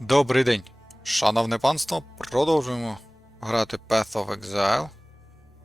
Добрий день, шановне панство. Продовжуємо грати Path of Exile.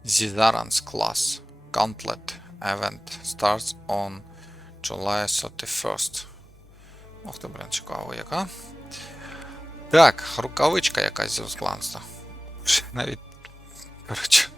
Zizarans Class. Gauntlet Event starts on July 31st. Ох ти, блін, цікаво, яка. Так, рукавичка якась з Узкланства. Навіть. Коротше.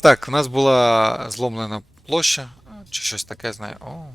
Так, у нас була зломлена площа, чи щось таке, знаю. О.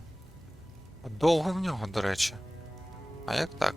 Довго в нього, до речі. А як так?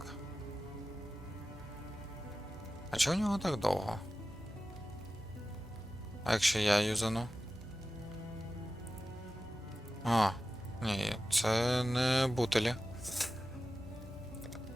А чого у нього так довго? А якщо я юзану? А, ні, це не бутилі.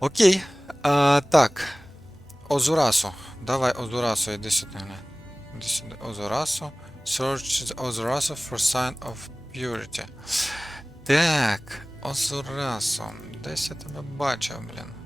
Окей. А, так. Озурасу. Давай Озурасу, іди сюди. Іди сюди. Озурасу. Search Озурасу for sign of purity. Так. Озурасу. Десь я тебе бачив, блін.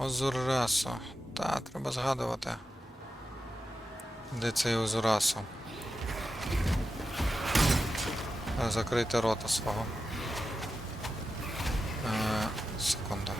Озурасо. Та, треба згадувати. Де цей Озурасо? Закрити рота свого. Е, секунду.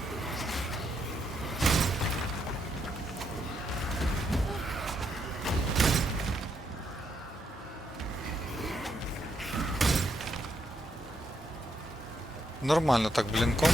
Нормально так блінком.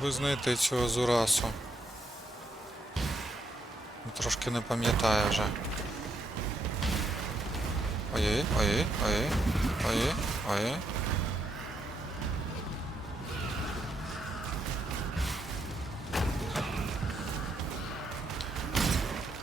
Аби знайти цю Азурасу. Трошки не пам'ятаю вже. Ой, ой, ой, ой, ой, ой.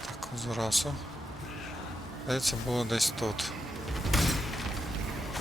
Так, Азурасу. Здається, було десь тут.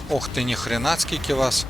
Ох ти, ніхрена, скільки вас.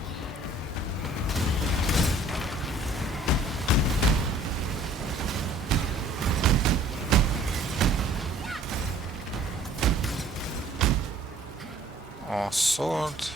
О, sword.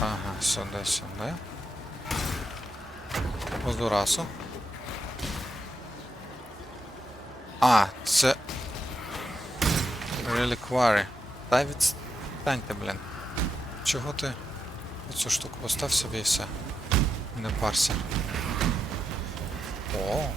Ага, сюди, сюди. Озурасу. А, це. Реліквари. Та відстаньте, блін. Чого ти цю штуку постав собі і все. Не парся. О.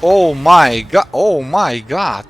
О май га... О май гад!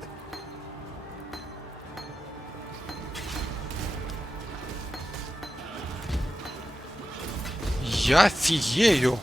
Я фією!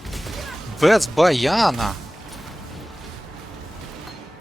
Без баяна!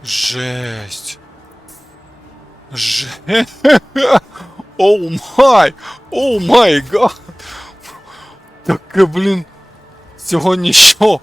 Жесть! Же... Оу май! Оу май гад! Таке, блін. Сьогодні що?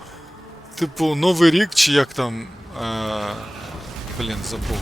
Типу, Новий рік чи як там. Е... Блін, забув.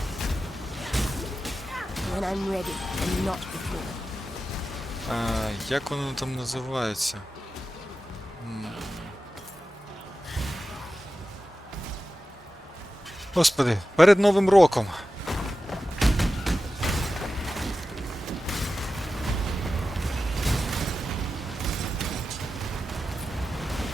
when I'm ready and not before. Е... Як воно там називається? М. Господи, перед Новим роком.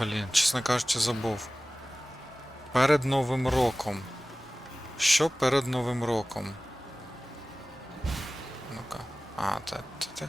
Блін, чесно кажучи, забув. Перед Новим роком. Що перед Новим роком? Ну-ка. А, те, те, те.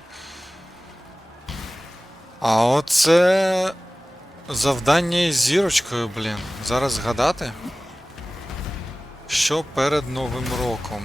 А оце. Завдання із зірочкою, блін. Зараз згадати. Що перед Новим роком?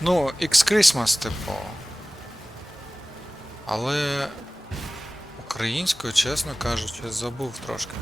Ну, X-Christmas, типу. Але українською, чесно кажучи, забув трошки.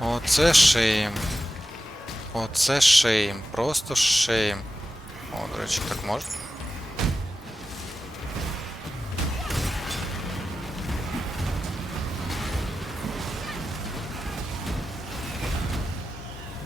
Оце шейм. Оце шейм. Просто шейм. О, до речі, так можна?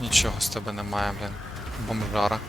Нічого з тебе немає, блін. Бомжара.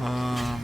Ем.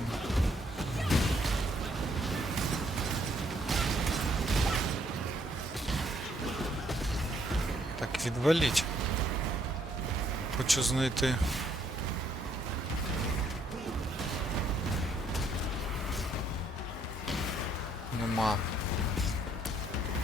Так, відваліть. Хочу знайти. Нема.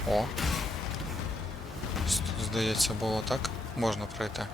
О. Здається, було так. Можна пройти.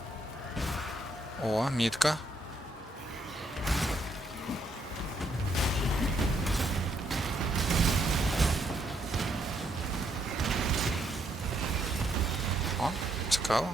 О, мітка. О, цікаво.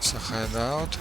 Це хайдаут.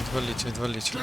Відваліть, відваліть.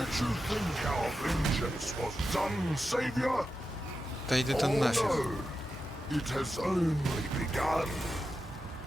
Та йди ти нафіг.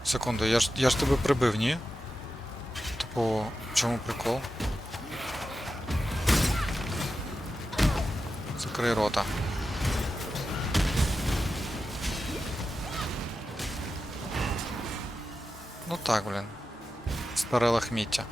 Секунду, я ж, я ж тебе прибив, ні? Типу, чому прикол? Закрий рота. Ну так, блін. Старе лахміття.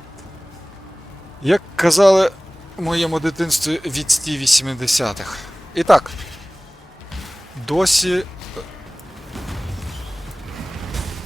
Як казали в моєму дитинстві від 80-х. І так. Досі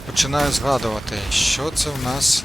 Починаю згадувати, що це в нас.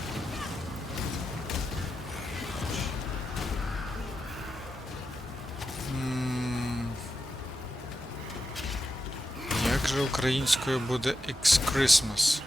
Українською буде X Christmas?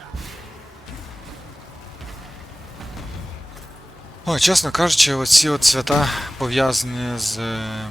Ой, чесно кажучи, оці от свята пов'язані з е,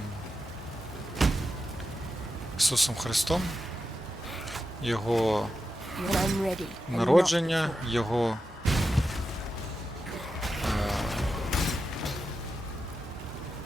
Ісусом Христом, Його народження, його. е,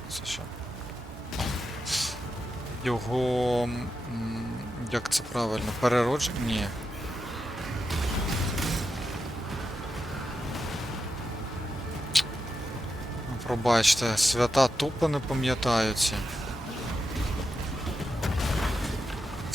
Це що? Його. Як це правильно? Переродження? Ні. Пробачте, свята тупо не пам'ятаються.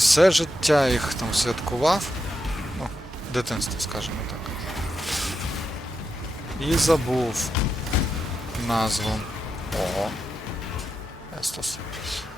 Все життя їх там святкував. Ну, дитинство, скажімо так. І забув назву. Ого. Естос.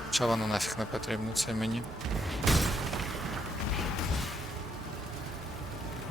Хоча воно нафіг не потрібно, це мені.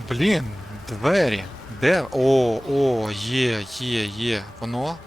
Блін, двері. Де? О, о, є, є, є. Воно?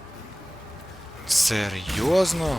Серйозно?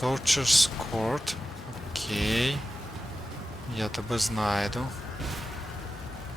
Torture Court. Окей. Я тебе знайду.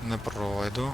Не пройду.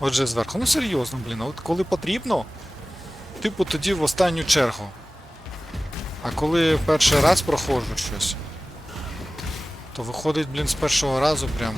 Отже, зверху. Ну серйозно, блін, а от коли потрібно, типу тоді в останню чергу. А коли перший раз проходжу щось, то виходить, блін, з першого разу прям.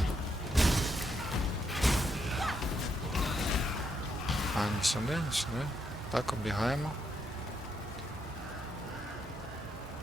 А, не сюди, не сюди. Так, обігаємо.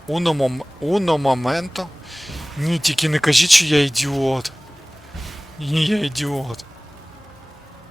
Уно, мом... Уно моменто. Ні, тільки не кажіть, що я ідіот. Ні, я ідіот.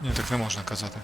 Ні, так не можна казати.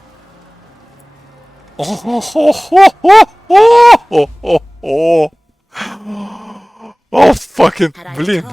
О, fucking, Had I блін.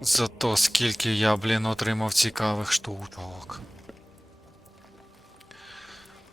Зато скільки я, блін, отримав цікавих штучок.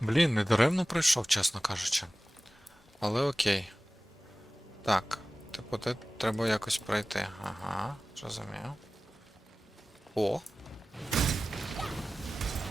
Блін, не даремно прийшов, чесно кажучи. Але окей. Так, типу, те треба якось пройти. Ага, зрозумів. О.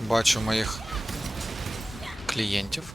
Бачу моїх клієнтів.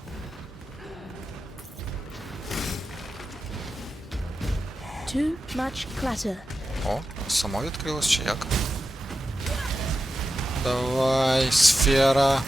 Too much clutter. О, само відкрилось чи як? Давай, сфера.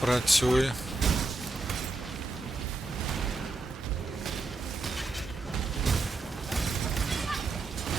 Працюй.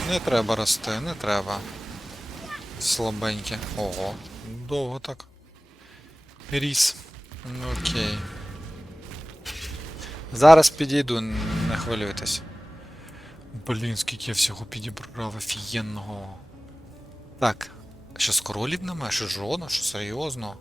Не треба рости, не треба. Слабеньке. Ого. Довго так. Ріс. Окей. Зараз підійду, не хвилюйтесь. Блін, скільки я всього підібрав офігенного. Так. Що з королів немає? Що жодно? Що серйозно?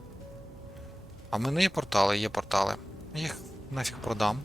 А в мене є портали, є портали. Я Їх нафіг продам.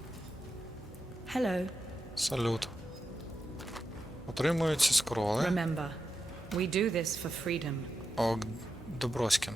Hello. Салют. Отримують ці скроли. Remember, we do this for freedom. О, Доброскін.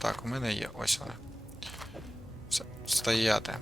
Так, у мене є. Ось. Все, стояти.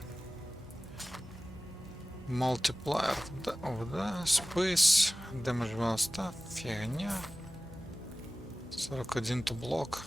Multiplier. Да, да, спис. Damage stuff. Фігня. 41 to block.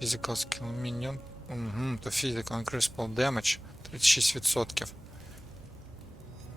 Physical skill minion. Угу, то physical increasable damage. 36%.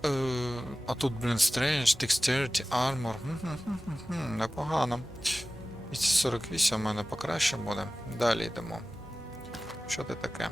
Е, а тут, блін, strange, dexterity, armor. Непогано. 248 у мене покраще буде. Далі йдемо. Що ти таке?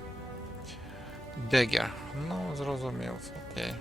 Dagger. Ну, зрозумів. Окей.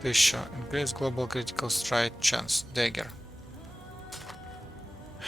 1000. Increase Global Critical Strike Chance. Dagger.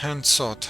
Handshot.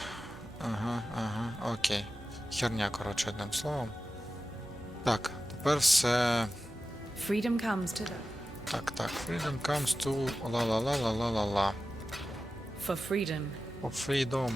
Ага, ага, окей. Херня, коротше, одним словом. Так, тепер все. Freedom comes to the. Так, так. Freedom comes to ла-ла-ла-ла-ла-ла-ла. For freedom, О, Freedom.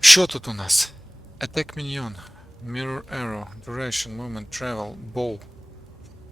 Що тут у нас? Attack Minion. Mirror Arrow. Duration, Movement, Travel, Bow.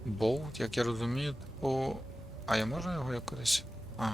Bow, як я розумію, по. А я можу його якось? А.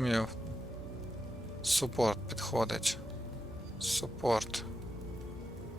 Зрозумів. Супорт підходить. Супорт.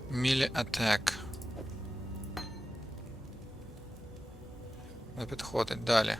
Мілі атак. Не підходить. Далі.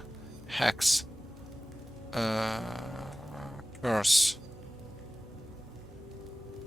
Е, Curse.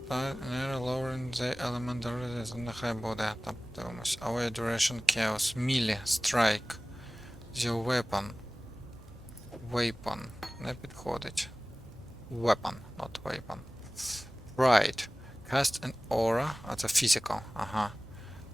Lowering the element resistance. Нехай буде. Там подивимось. Away duration chaos. Melee. Strike. Your weapon. Weapon. Не підходить. Weapon, not weapon. Right. Cast an aura. А це physical. Ага.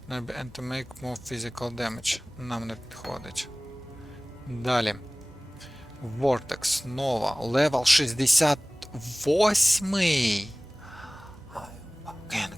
And to make more physical damage. Нам не підходить. Далі. Vortex. Нова. Level 68. Are you fucking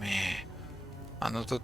me? А ну тут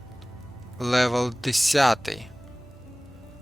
левел 10.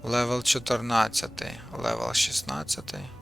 Левел 14. Левел 16.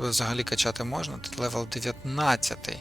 То взагалі качати можна. Тут левел 19.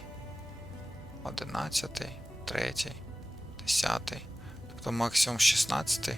11, 3, 10. Тобто максимум 16.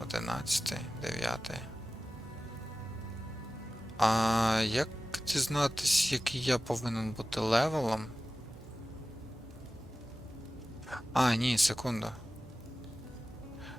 11, 9. А як дізнатись, який я повинен бути левелом? А, ні, секунду.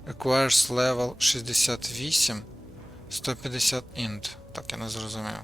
Requires level 68. 150 int. Так, я не зрозумів.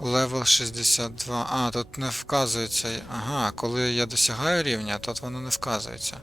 Левел 62. А, тут не вказується. Ага, коли я досягаю рівня, тут воно не вказується.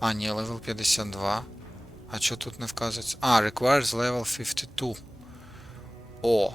А, ні, левел 52. А що тут не вказується? А, requires level 52. О.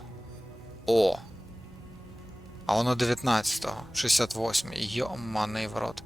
О. А воно 19-го. 68. Йоманий в рот.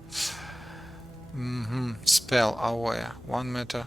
Угу. Spell aware. One meter.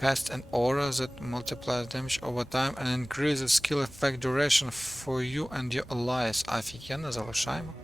Cast an aura that multiplies damage over time and increases skill effect duration for you and your allies. Офігенно, залишаємо.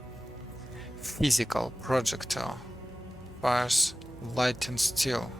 Physical projectile. Fires light and steel.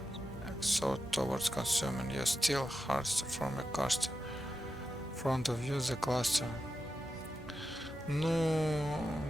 So towards consuming your steel hearts from a cast. Front of you the cluster. Ну,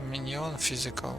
Minion Physical.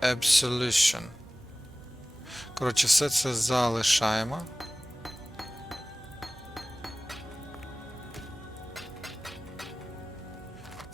Absolution. Коротше, все це залишаємо.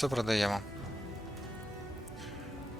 Це продаємо.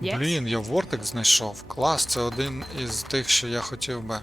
Yes. Блін, я Vortex знайшов. Клас, це один із тих, що я хотів би.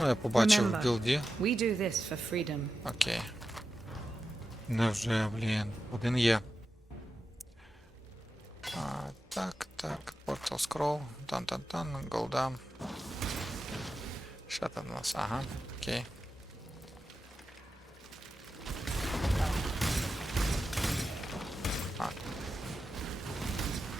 Ну, я побачив в білді. Окей. Невже, блін. Один є. А, так, так. Portal Scroll. Дан-дан-дан. Голда. Що там у нас? Ага, окей. А.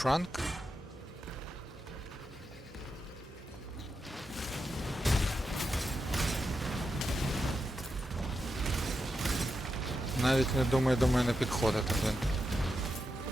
Франк. Навіть не думаю до мене підходити, блин.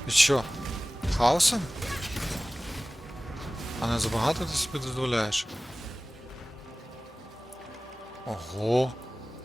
Ти що? Хаосом? А не забагато ти собі дозволяєш? Ого.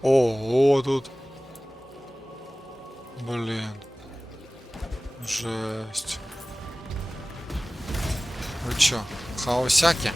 Ого тут. Блін. Жесть. Ви чо, хаосяки?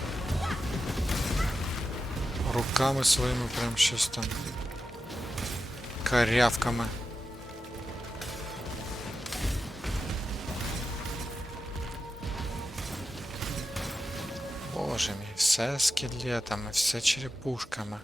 Руками своїми прям щось там. Корявками. Боже мій, все скелетами, все черепушками.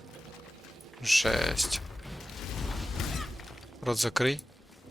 Жесть. Рот закрий,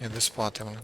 іди спати, блин.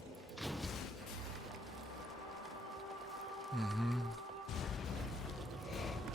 Угу.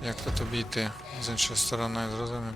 Як то тобі йти з іншої сторони, зрозумів.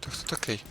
Ти хто такий?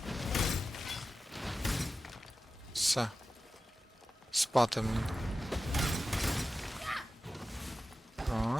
Все. Спати, блин. О.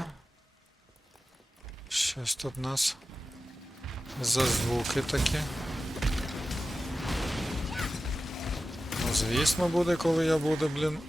Щось тут у нас за звуки такі. Ну, звісно, буде, коли я буду, блін,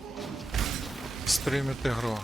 стрімити гру.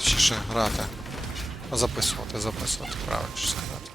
Ще грати. Записувати, записувати, правильно сказати.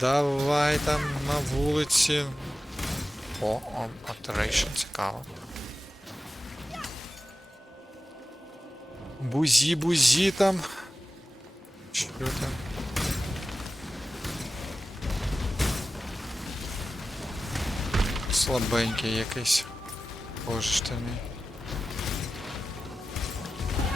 Давай там на вулиці. О, Alteration, цікаво. Бузі, бузі там. Що там? Слабенький якийсь. Боже ж ти мій.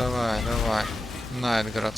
Давай, давай. Найтград.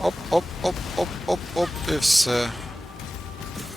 Оп, оп, оп, оп, оп, оп, і все.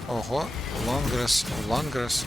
Ого, Лангрес, Лангрес.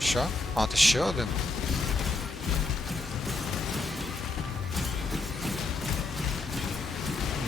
Що? А, ти ще один?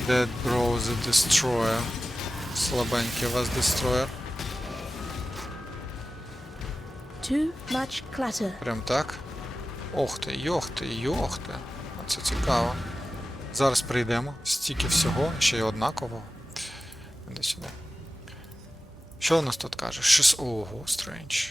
Dead Bro the Destroyer. Слабенький вас Destroyer. Too much clutter. Прям так. Ох ти, йох ти, йох ти. А Це цікаво. Зараз прийдемо. Стільки всього, ще й однаково. Іди сюди. Що у нас тут каже? Щось. Ого, стрендж.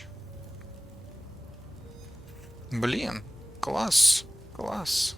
Блін, клас. Клас.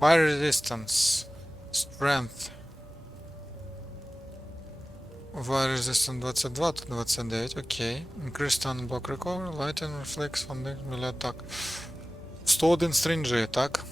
Fire resistance. Strength. Fire resistance 22, тут 29, окей. Increase stun block recovery, lighten reflex on the attack. 101 стрінджі, так?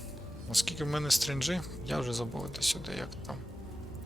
Наскільки в мене стрінджі? Я вже забув де сюди, як там.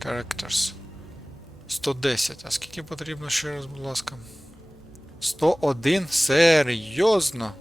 Characters. 110. А скільки потрібно ще раз, будь ласка? 101? Серйозно?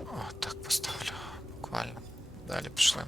О, так поставлю. Буквально. Далі пішли.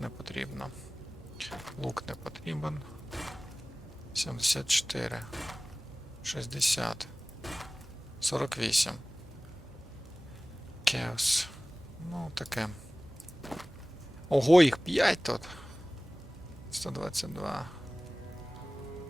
Не потрібно. Лук не потрібен. 74. 60. 48. Chaos. Ну, таке. Ого, їх 5 тут. 122.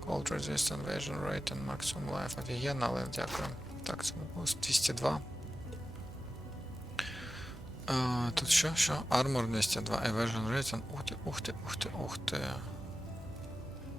Cold Resistant Vision Rate and Maximum Life. Офігенно, але дякую. Так, це було 202. А, тут що? Що? Armor 202. Evasion Rate. Ух ти, ух ти, ух ти, ух ти.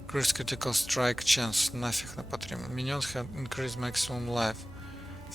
Increase Critical Strike Chance. Нафіг не потрібно. Minions have increased maximum life.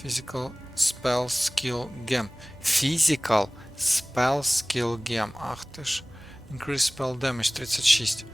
Physical Spell Skill Gem. Physical Spell Skill Gem. Ах ти ж. Increase Spell Damage 36.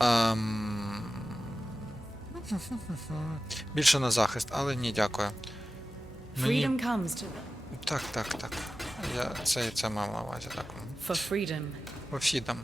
Ем... Більше на захист, але ні, дякую. Мені... Freedom comes to Так, так, так. Я це, це мав на увазі, так. for freedom. По фідам.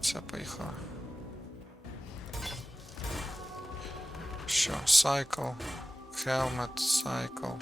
Все, поїхало. Cycle, Helmet, Cycle.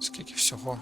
Скільки всього?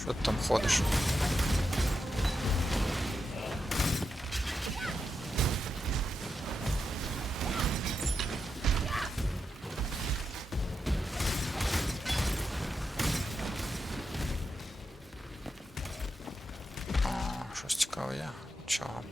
Що ти там ходиш? Чого?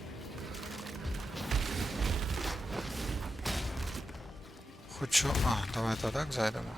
Хочу. А, давайте так зайдемо.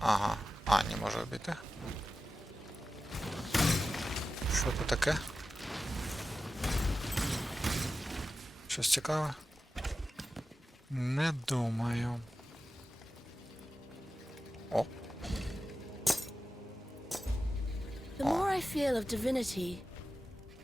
Ага. А, не можу обійти. Що це таке? Щось цікаве? Не думаю. О, The more I feel of divinity,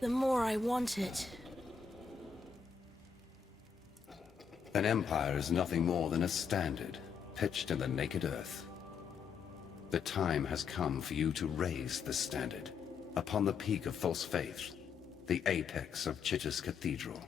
the more I want it. An empire is nothing more than a standard pitched in the naked earth. The time has come for you to raise the standard upon the peak of false faith, the apex of Chitta's cathedral.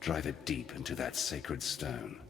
Drive it deep into that sacred stone.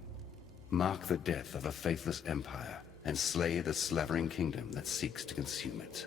Mark the death of a faithless empire and slay the slavering kingdom that seeks to consume it.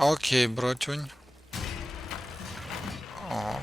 Окей, братюнь. О,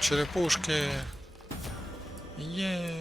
черепушки. Є.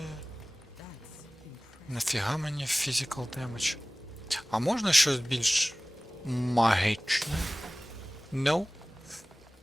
Нафіга мені physical damage? А можна щось більш магічне? No?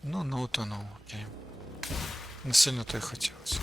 Ну, ну, то ну, окей. Не сильно то й хотілося.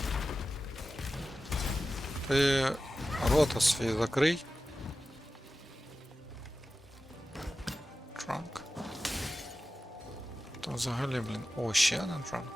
Ти рота свій закрий. Транк. То взагалі, блін. О, ще один транк.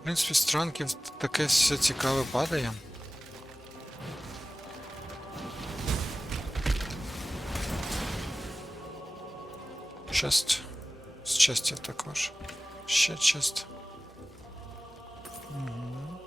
В принципі, з транків таке все цікаве падає. Чест. З честів також. Ще чест. Угу.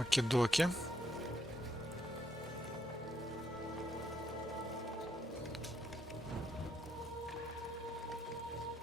Окідокі.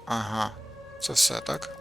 Ага. Це все, так?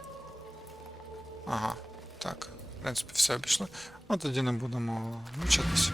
Ага. Так. В принципі, все обійшло. Ну тоді не будемо мучитись.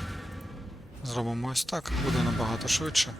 Зробимо ось так, буде набагато швидше.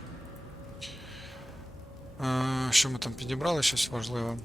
Е, що ми там підібрали? Щось важливе.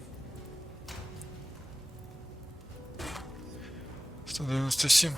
197.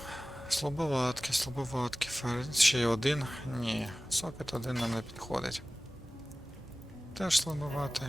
Слабоватки, слабоватки. Ференс ще й один. Ні. Сокет один нам не підходить. Теж слабоватий.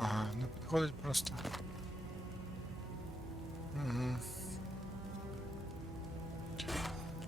Ага, не підходить просто. Угу.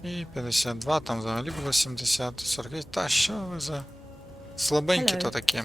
І 52, там взагалі було 70, 48. Та що ви за слабенькі то такі.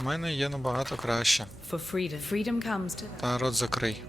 У мене є набагато краще. For freedom. Freedom comes to Та рот закрий.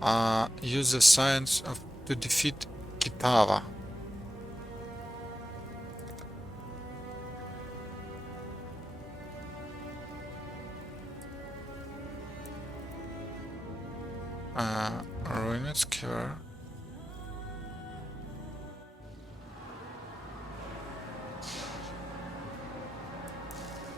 А use the science of to defeat Китава. Ruined Skewer.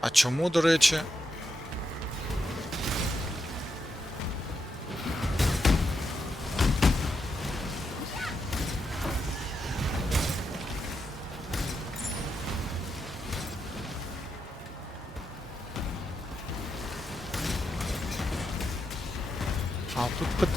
А чому, до речі,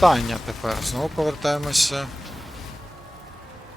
питання тепер. Знову повертаємося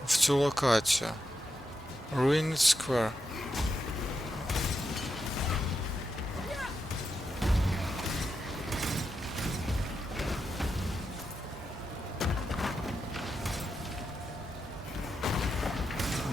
в цю локацію. Ruined Square.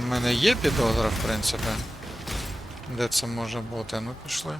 У мене є підозра, в принципі. Де це може бути? Ну пішли.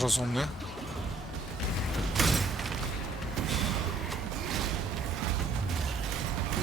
Щось розумне.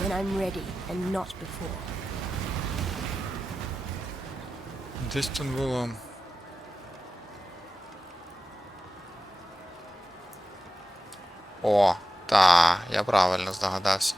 When I'm ready, and not before. Десь тут було. О, та, я правильно здогадався.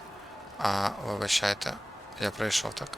А, вибачайте, я прийшов так.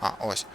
А, ось.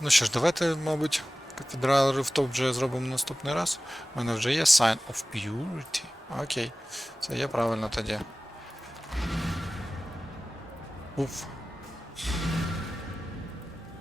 Ну що ж, давайте, мабуть, катедрал Рифтоп вже зробимо наступний раз. У мене вже є Sign of Purity. Окей. Це є правильно тоді. Уф.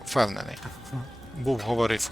Впевнений. був говорив.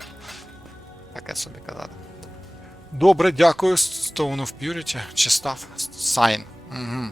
Таке собі казати. Добре, дякую. Stone of Purity. Чи став? Sign. Угу.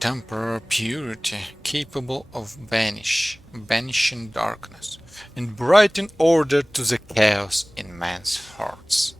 Temporary purity, capable of banish, banishing darkness, and brighten order to the chaos in men's hearts.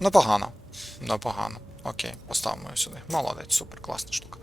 Непогано. Непогано. Окей, поставимо її сюди. Молодець, супер, класна штука.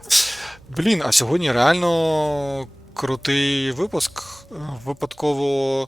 Блін, а сьогодні реально крутий випуск. Е, Випадково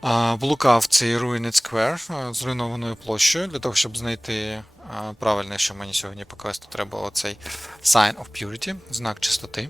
а, блукав цей Ruined Square а, зруйнованою площею для того, щоб знайти правильне, що мені сьогодні по квесту треба оцей Sign of Purity, знак чистоти.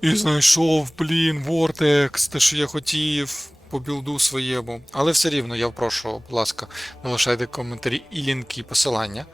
І знайшов, блін, Vortex, те, що я хотів по білду своєму. Але все рівно я прошу, будь ласка, залишайте коментарі і лінки, посилання.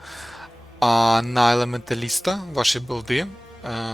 А на елементаліста ваші білди е,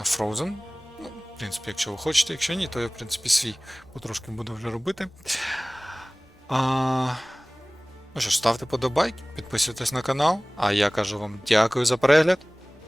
Frozen. Ну, в принципі, якщо ви хочете, якщо ні, то я, в принципі, свій потрошки буду вже робити. А... Ну що ставте подобайки, підписуйтесь на канал. А я кажу вам дякую за перегляд.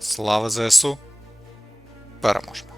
Слава ЗСУ! Переможемо!